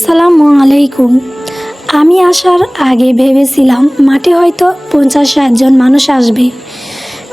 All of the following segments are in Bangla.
আসসালামু আলাইকুম। আমি আসার আগে ভেবেছিলাম মাঠে হয়তো পঞ্চাশ ষাটজন মানুষ আসবে।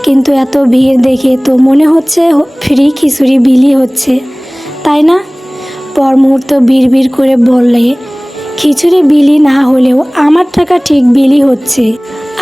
কিন্তু এত ভিড় দেখে তো মনে হচ্ছে ফ্রি খিচুড়ি বিলি হচ্ছে। তাই না? পর মুহূর্ত বিড় বিড় করে বললে, খিচুড়ি বিলি না হলেও আমার টাকা ঠিক বিলি হচ্ছে।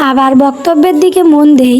আবার বক্তব্যের দিকে মন দেই,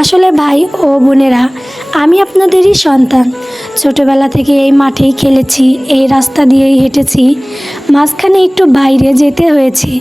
আসলে ভাই ও বোনেরা আমি আপনাদেরই সন্তান। ছোটোবেলা থেকে এই মাঠেই খেলেছি, এই রাস্তা দিয়েই হেঁটেছি, মাঝখানে একটু বাইরে যেতে হয়েছে।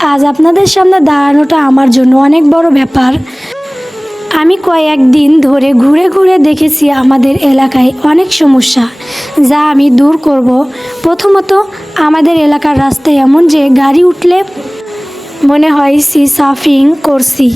আজ আপনাদের সামনে দাঁড়ানোটা আমার জন্য অনেক বড় ব্যাপার। আমি কয়েকদিন ধরে ঘুরে ঘুরে দেখেছি আমাদের এলাকায় অনেক সমস্যা, যা আমি দূর করব। প্রথমত, আমাদের এলাকার রাস্তা এমন যে গাড়ি উঠলে মনে হয় সি সাফিং করছি।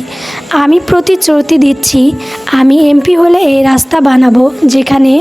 আমি প্রতিশ্রুতি দিচ্ছি, আমি এমপি হলে এই রাস্তা বানাবো যেখানে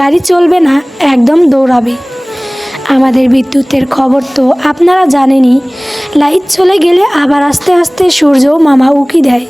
গাড়ি চলবে না, একদম দৌড়াবে। আমাদের বিদ্যুতের খবর তো আপনারা জানেনই, লাইট চলে গেলে আবার আস্তে আস্তে সূর্য মামা উকি দেয়।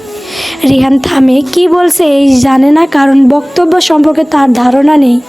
রিহান থামে, কি বলছে এই জানে না, কারণ বক্তব্য সম্পর্কে তার ধারণা নেই।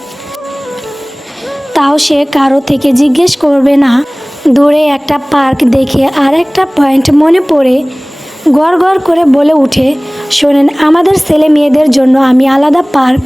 তাও সে কারও থেকে জিজ্ঞেস করবে না। দূরে একটা পার্ক দেখে আর একটা পয়েন্ট মনে পড়ে গড় গড় করে বলে উঠে শোনেন, আমাদের ছেলে মেয়েদের জন্য আমি আলাদা পার্ক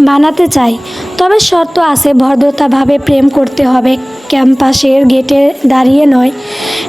বানাতে চাই। তবে শর্ত আছে, ভদ্রতাভাবে প্রেম করতে হবে। ক্যাম্পাসের গেটে দাঁড়িয়ে নয়।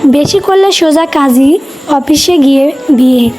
বেশি করলে সোজা কাজী অফিসে গিয়ে বিয়ে।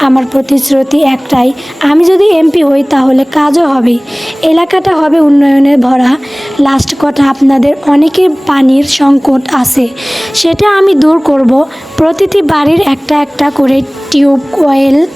আমার প্রতিশ্রুতি একটাই, আমি যদি এমপি হই তাহলে কাজও হবে। এলাকাটা হবে উন্নয়নে ভরা। লাস্ট কথা, আপনাদের অনেকের পানির সংকট আছে। সেটা আমি দূর করব। প্রতিটি বাড়ির একটা একটা করে টিউব ওয়েল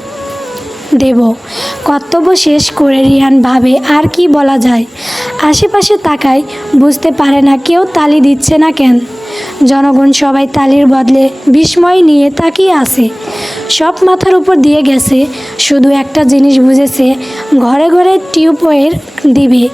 দেব। কর্তব্য শেষ করে রিহান ভাবে, আর কি বলা যায়? আশেপাশে তাকায়, বুঝতে পারে না কেউ তালি দিচ্ছে না কেন। জনগণ সবাই তালির বদলে বিস্ময় নিয়ে তাকিয়ে আছে। সব মাথার উপর দিয়ে গেছে, শুধু একটা জিনিস বুঝেছে, ঘরে ঘরে টিউবওয়েল দিবে।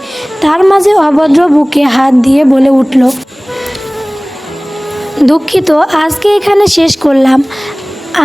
তার মাঝে অভদ্র বুকে হাত দিয়ে বলে উঠল, দুঃখিত, আজকে এখানে শেষ করলাম।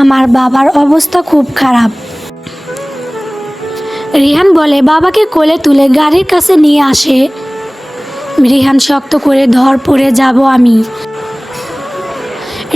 আমার বাবার অবস্থা খুব খারাপ। রিহান বলে, বাবাকে কোলে তুলে গাড়ির কাছে নিয়ে আসে। রিহান শক্ত করে ধর পড়ে যাব আমি।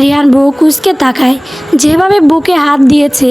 রিহান বউ কুচকে তাকায়, যেভাবে বুকে হাত দিয়েছে,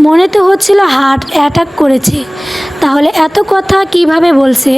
মনে তো হচ্ছিল হার্ট অ্যাটাক করেছে। তাহলে এত কথা কীভাবে বলছে?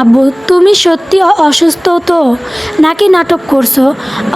আব্বু, তুমি সত্যি অসুস্থ তো? নাকি নাটক করছ?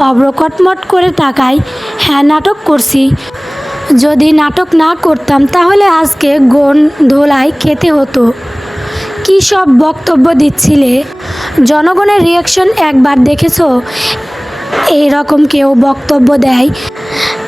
অব্রকটমট করে তাকায় হ্যাঁ নাটক করছি। যদি নাটক না করতাম, তাহলে আজকে গন ধোলাই খেতে হতো। কী সব বক্তব্য দিচ্ছিলে? জনগণের রিয়াকশন একবার দেখেছ? এই রকম কেউ বক্তব্য দেয়?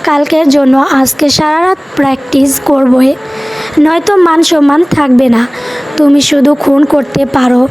কালকের জন্য আজকে সারা রাত প্র্যাকটিস করবে নয়তো মান সম্মান থাকবে না। তুমি শুধু খুন করতে পারো।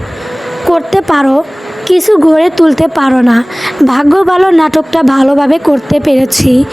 করতে পারো। কিছু গড়ে তুলতে পারো না। ভাগ্য ভালো নাটকটা ভালোভাবে করতে পেরেছি।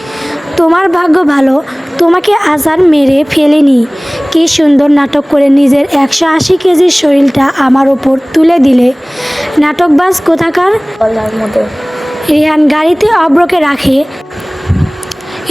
তোমার ভাগ্য ভালো, তোমাকে আজার মেরে ফেলেনি। কি সুন্দর নাটক করে নিজের একশো আশি কেজির শরীরটা আমার ওপর তুলে দিলে। নাটকবাজ কোথাকার? রিহান গাড়িতে অব্রকে রাখে।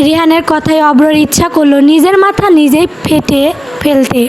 রিহানের কথায় অব্রর ইচ্ছা করল নিজের মাথা নিজেই ফেটে ফেলতে।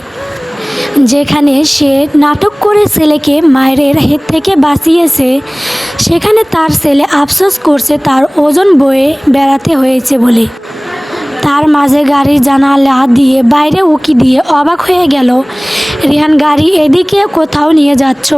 যেখানে সে নাটক করে ছেলেকে মায়ের হেদ থেকে বাঁচিয়েছে, সেখানে তার ছেলে আফসোস করছে তার ওজন বয়ে বেড়াতে হয়েছে বলে। তার মাঝে গাড়ির জানালা দিয়ে বাইরে উকি দিয়ে অবাক হয়ে গেল রিহান গাড়ি এদিকে কোথাও নিয়ে যাচ্ছ?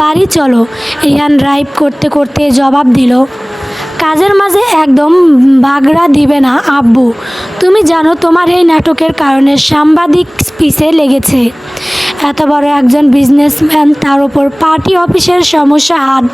বাড়ি চলো। রিহান ড্রাইভ করতে করতে জবাব দিল, কাজের মাঝে একদম বাগড়া দিবে না, আব্বু। তুমি জানো তোমার এই নাটকের কারণে সাংবাদিক পিছে লেগেছে। এত বড় একজন বিজনেসম্যান তার উপর পার্টি অফিসের সমস্যা হাত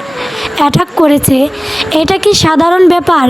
অ্যাটাক করেছে। এটা কি সাধারণ ব্যাপার?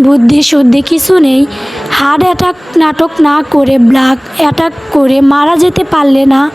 বুদ্ধি শুদ্ধি কিছু নেই। হার্ট অ্যাটাক নাটক না করে ব্লাক অ্যাটাক করে মারা যেতে পারলে না।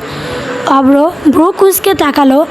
অব্র ভ্রু কুচকে তাকালো।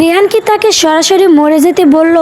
রিয়ান কি তাকে সরাসরি মরে যেতে বলল।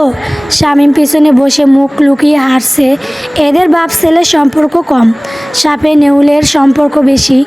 শামীম পিছনে বসে মুখ লুকিয়ে হাসছে। এদের বাপ ছেলের সম্পর্ক কম। সাপে, নেউলের সম্পর্ক বেশি,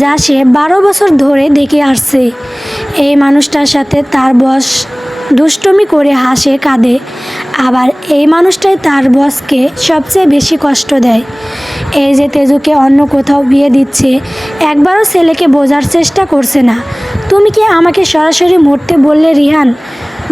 যা সে বারো বছর ধরে দেখে আসছে। এই মানুষটার সাথে তার বস দুষ্টমি করে হাসে, কাঁদে। আবার এই মানুষটাই তার বসকে সবচেয়ে বেশি কষ্ট দেয়। এই যে তেজুকে অন্য কোথাও বিয়ে দিচ্ছে, একবারও ছেলেকে বোঝার চেষ্টা করছে না। তুমি কি আমাকে সরাসরি মরতে বললে, রিহান?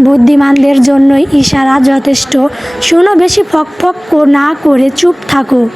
বুদ্ধিমানদের জন্যই ইশারা যথেষ্ট। শুনো, বেশি ফক ফক না করে চুপ থাকো।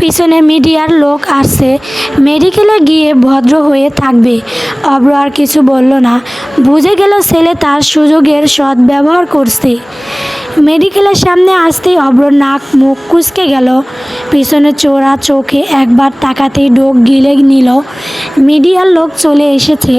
পিছনে মিডিয়ার লোক আসছে। মেডিকেলে গিয়ে ভদ্র হয়ে থাকবে। অব্র আর কিছু বলল না। বুঝে গেল ছেলে তার সুযোগের সৎ ব্যবহার করছে। মেডিকেলের সামনে আসতেই অব্র নাক মুখ কুচকে গেল। পিছনে চোরা চোখে একবার তাকাতেই ডোক গিলে নিল। মিডিয়ার লোক চলে এসেছে।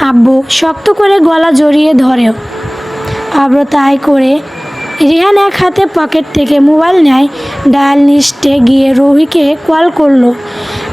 আব্বু শক্ত করে গলা জড়িয়ে ধরেও। অব্র তাই করে রিহান এক হাতে পকেট থেকে মোবাইল নেয়, ডায়াল লিস্টে গিয়ে রোহিকে কল করল।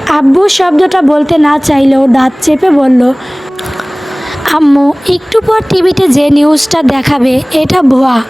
আব্বু শব্দটা বলতে না চাইলেও দাঁত চেপে বলল, আম্মু, একটু পর টিভিতে যে নিউজটা দেখাবে, এটা ভুয়া।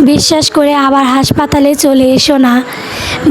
বিশ্বাস করে আবার হাসপাতালে চলে এসো না।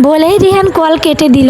বলেই রিহান কল কেটে দিল।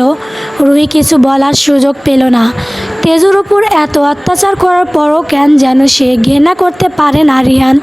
রুহি কিছু বলার সুযোগ পেল না। তেজুর উপর এত অত্যাচার করার পরও কেন যেন সে ঘৃণা করতে পারে না রিহান।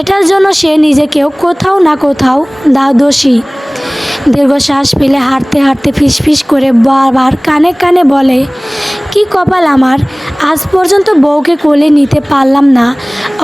এটার জন্য সে নিজেকেও কোথাও না কোথাও দা দোষী দীর্ঘশ্বাস ফেলে হাঁটতে হাঁটতে ফিসফিস করে বারবার কানে কানে বলে, কি কপাল আমার? আজ পর্যন্ত বউকে কোলে নিতে পারলাম না।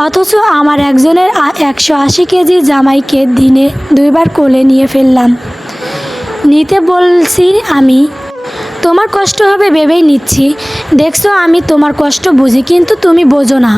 অথচ আমার একজনের একশো আশি কেজি জামাইকে দিনে দুইবার কোলে নিয়ে ফেললাম। নিতে বলছি আমি, তোমার কষ্ট হবে ভেবেই নিচ্ছি। দেখছ আমি তোমার কষ্ট বুঝি, কিন্তু তুমি বোঝো না।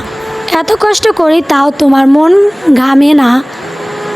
এত কষ্ট করি তাও তোমার মন ঘামে না।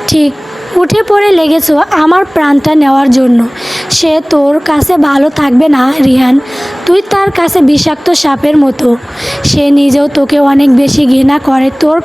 ঠিক, উঠে পড়ে লেগেছো আমার প্রাণটা নেওয়ার জন্য। সে তোর কাছে ভালো থাকবে না, রিহান। তুই তার কাছে বিষাক্ত সাপের মতো। সে নিজেও তোকে অনেক বেশি ঘৃণা করে তোর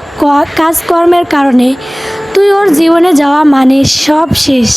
কাজকর্মের কারণে। তুই ওর জীবনে যাওয়া মানে সব শেষ।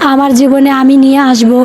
আমার জীবনে আমি নিয়ে আসব।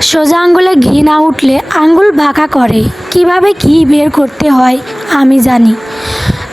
সোজা আঙ্গুলে ঘি না উঠলে আঙ্গুল বাঁকা করে। কীভাবে ঘি বের করতে হয় আমি জানি।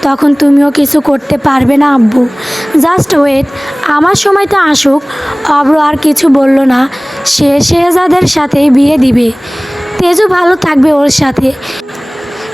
তখন তুমিও কিছু করতে পারবে না, আব্বু। জাস্ট ওয়েট আমার সময়টা আসুক। অব্র আর কিছু বলল না। সে শেহজাদের সাথেই বিয়ে দিবে। তেজু ভালো থাকবে ওর সাথে।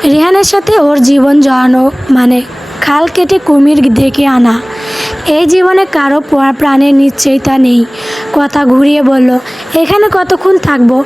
রেহানের সাথে ওর জীবন জড়ানো মানে খাল কেটে কুমির ডেকে আনা। এই জীবনে কারও প্রা- প্রাণের নিশ্চয়তা নেই। কথা ঘুরিয়ে বলল, এখানে কতক্ষণ থাকব?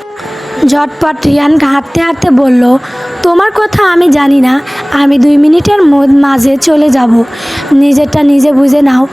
ঝটপট রিয়ান হাঁটতে হাঁটতে বলল তোমার কথা আমি জানি না। আমি দুই মিনিটের মাঝে চলে যাব। নিজেরটা নিজে বুঝে নাও।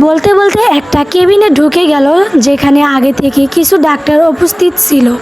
বলতে বলতে একটা কেবিনে ঢুকে গেল, যেখানে আগে থেকে কিছু ডাক্তার উপস্থিত ছিল।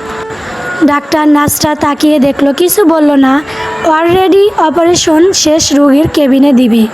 ডাক্তার নার্সরা তাকিয়ে দেখল, কিছু বলল না। অলরেডি অপারেশন শেষ, রোগীর কেবিনে দিবে।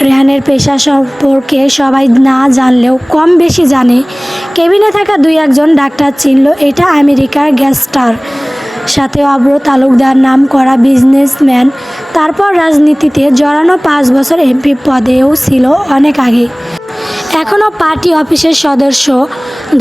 রেহানের পেশা সম্পর্কে সবাই না জানলেও কম বেশি জানে। কেবিনে থাকা দুই একজন ডাক্তার চিনল, এটা আমেরিকার গ্যাস্টার। সাথে অব্র তালুকদার নাম করা বিজনেসম্যান তারপর রাজনীতিতে জড়ানো পাঁচ বছর এমপি পদেও ছিল অনেক আগে। এখনও পার্টি অফিসের সদস্য।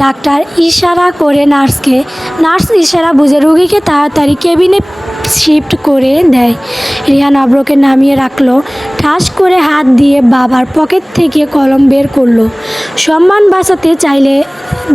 ডাক্তার ইশারা করে নার্সকে। নার্স ইশারা বুঝে রুগীকে তাড়াতাড়ি কেবিনে শিফট করে দেয়। রিহান অব্রকে নামিয়ে রাখল। ঠাস করে হাত দিয়ে বাবার পকেট থেকে কলম বের করল। সম্মান বাঁচাতে চাইলে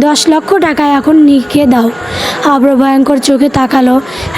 দশ লক্ষ টাকা এখন নিকে দাও। অব্র ভয়ঙ্কর চোখে তাকালো।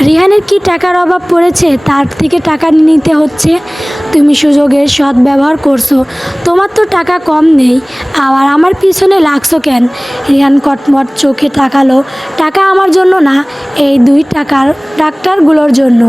রিহানের কি টাকার অভাব পড়েছে, তার থেকে টাকা নিতে হচ্ছে? তুমি সুযোগের সৎ ব্যবহার করছ, তোমার তো টাকা কম নেই। আবার আমার পিছনে লাগছো কেন? রিহান কটমট চোখে তাকালো। টাকা আমার জন্য না, এই দুই টাকার ডাক্তারগুলোর জন্য।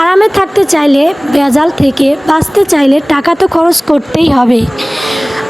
আরামে থাকতে চাইলে বেজাল থেকে বাঁচতে চাইলে টাকা তো খরচ করতেই হবে।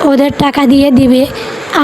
ওদের টাকা দিয়ে দিবে।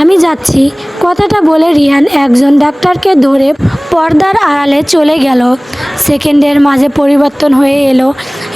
আমি যাচ্ছি। কথাটা বলে রিহান একজন ডাক্তারকে ধরে পর্দার আড়ালে চলে গেল। সেকেন্ডের মাঝে পরিবর্তন হয়ে এলো।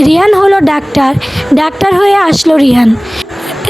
রিহান হলো ডাক্তার। ডাক্তার হয়ে আসলো রিহান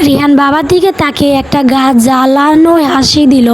রিহান বাবার দিকে তাকিয়ে একটা গা জ্বালানো হাসি দিল।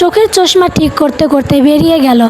চোখের চশমা ঠিক করতে করতে বেরিয়ে গেল।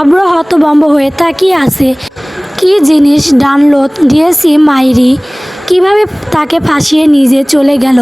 অব্র হতবম্ব হয়ে তাকিয়ে আছে। কি জিনিস ডানলো দিয়েছি মাইরি? কীভাবে তাকে ফাঁসিয়ে নিজে চলে গেল?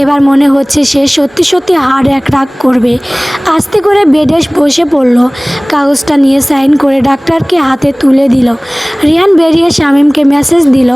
এবার মনে হচ্ছে সে সত্যি সত্যি হার্ট অ্যাটাক করবে। আস্তে করে বেডে বসে পড়ল। কাগজটা নিয়ে সাইন করে ডাক্তারকে হাতে তুলে দিল। রিহান বেরিয়ে শামীমকে মেসেজ দিল।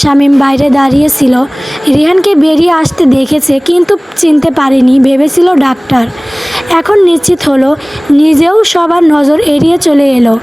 শামীম বাইরে দাঁড়িয়েছিল রিহানকে বেরিয়ে আসতে দেখেছে কিন্তু চিনতে পারেনি, ভেবেছিল ডাক্তার। এখন নিশ্চিত হলো, নিজেও সবার নজর এড়িয়ে চলে এলো।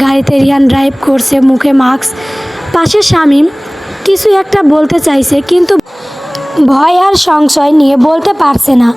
গাড়িতে রিহান ড্রাইভ করছে, মুখে মাস্ক। পাশে শামীম কিছু একটা বলতে চাইছে, কিন্তু ভয় আর সংশয় নিয়ে বলতে পারছে না।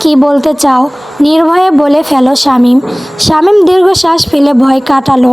কি বলতে চাও? নির্ভয়ে বলে ফেলো শামীম। শামীম দীর্ঘশ্বাস ফেলে ভয় কাটালো,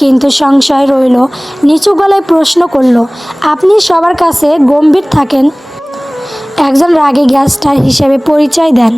কিন্তু সংশয় রইল, নিচু গলায় প্রশ্ন করল, আপনি সবার কাছে গম্ভীর থাকেন? একজন রাগে গ্যাংস্টার হিসেবে পরিচয় দেন,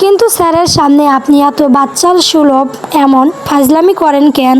কিন্তু স্যারের সামনে আপনি এত বাচ্চার সুলভ এমন ফাজলামি করেন কেন?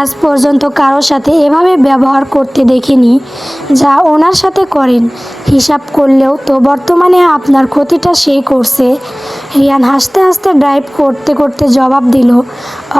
আজ পর্যন্ত কারোর সাথে এভাবে ব্যবহার করতে দেখিনি, যা ওনার সাথে করেন। হিসাব করলেও তো বর্তমানে আপনার ক্ষতিটা সেই করছে। রিয়ান হাসতে হাসতে ড্রাইভ করতে করতে জবাব দিল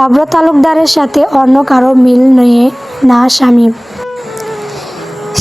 অব্র তালুকদারের সাথে অন্য কারও মিল নিয়ে না স্বামী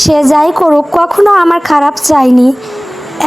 সে যাই করুক, কখনো আমার খারাপ চাইনি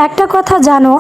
একটা কথা জানো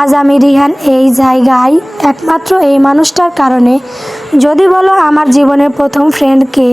আজ আমি রিহান এই জায়গায় একমাত্র এই মানুষটার কারণে। যদি বলো আমার জীবনের প্রথম ফ্রেন্ডকে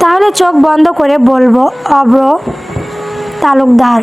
তাহলে চোখ বন্ধ করে বলব অব্র তালুকদার।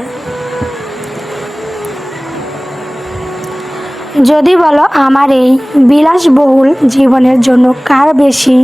যদি বলো আমার এই বিলাসবহুল জীবনের জন্য কার বেশি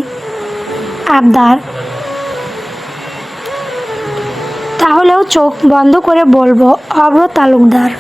আবদার? তাহলেও চোখ বন্ধ করে বলব অব্র তালুকদার।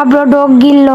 অব্র ডোক গিলল,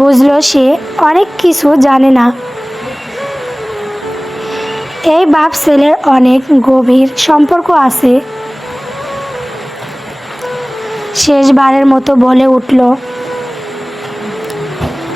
বুঝলো সে অনেক কিছু জানে না। এই বাপ ছেলের অনেক গভীর সম্পর্ক আছে। শেষবারের মতো বলে উঠল,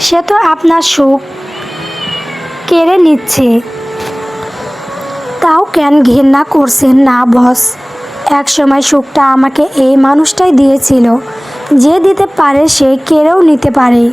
সে তো আপনার সুখ কেড়ে নিচ্ছে। কেন ঘৃণা করছেন না, বস? এক সময় সুখটা আমাকে এই মানুষটাই দিয়েছিল। যে দিতে পারে সে কেড়েও নিতে পারে।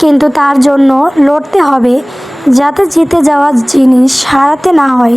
কিন্তু তার জন্য লড়তে হবে, যাতে জিতে যাওয়া জিনিস হারাতে না হয়।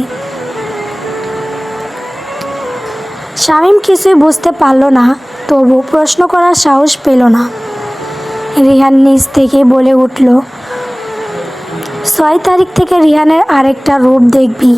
শামীম কিছুই বুঝতে পারল না, তবু প্রশ্ন করার সাহস পেল না। রিহান নিজ থেকে বলে উঠল, ছয় তারিখ থেকে রিহানের আরেকটা রূপ দেখবি।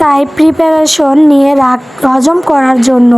তাই প্রিপারেশন নিয়ে রাগ হজম করার জন্য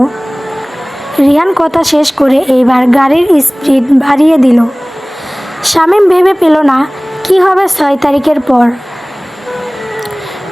রিহান কথা শেষ করে এইবার গাড়ির স্পিড বাড়িয়ে দিল। শামীম ভেবে পেল না, কি হবে ছয় তারিখের পর।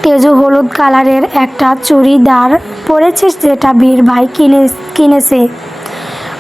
তেজু হলুদ কালারের একটা চুড়িদার পরেছে যেটা বীর ভাই কিনে, কিনেছে।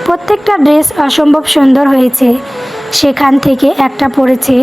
প্রত্যেকটা ড্রেস অসম্ভব সুন্দর হয়েছে। সেখান থেকে একটা পরেছে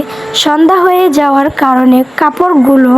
সন্ধ্যা হয়ে যাওয়ার কারণে কাপড়গুলো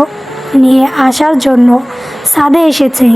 নিয়ে আসার জন্য ছাদে এসেছে।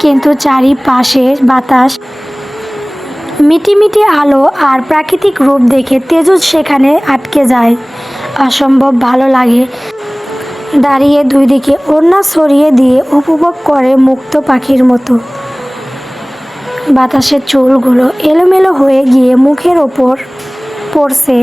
কিন্তু চারিপাশে বাতাস, মিটিমিটি আলো আর প্রাকৃতিক রূপ দেখে তেজু সেখানে আটকে যায়। অসম্ভব ভালো লাগে। দাঁড়িয়ে দুই দিকে ওড়না সরিয়ে দিয়ে উপভোগ করে মুক্ত পাখির মতো। বাতাসের চুলগুলো এলোমেলো হয়ে গিয়ে মুখের ওপর পড়ছে।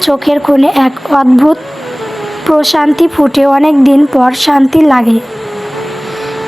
চোখের কোণে এক অদ্ভুত প্রশান্তি ফুটে, অনেক দিন পর শান্তি লাগে।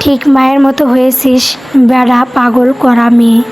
ঠিক মায়ের মতো হয়েছিস, বেড়া পাগল করা মেয়ে।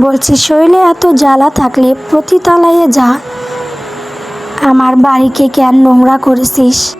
বলছি, শরীরে এত জ্বালা থাকলে প্রতি প্রতিতলায় যা। আমার বাড়িকে কেন নোংরা করেছিস?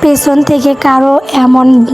পেছন থেকে কারও এমন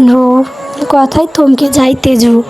কথাই থমকে যায় তেজু।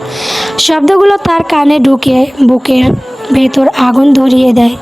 শব্দগুলো তার কানে ঢুকে, বুকের ভেতর আগুন ধরিয়ে দেয়।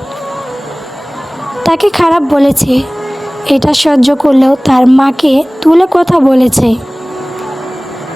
তাকে খারাপ বলেছে। এটা সহ্য করলেও তার মাকে তুলে কথা বলেছে।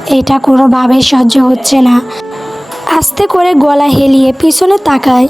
এটা কোনোভাবে সহ্য হচ্ছে না। আস্তে করে গলা হেলিয়ে পিছনে তাকায়।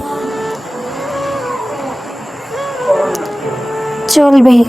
চলবে।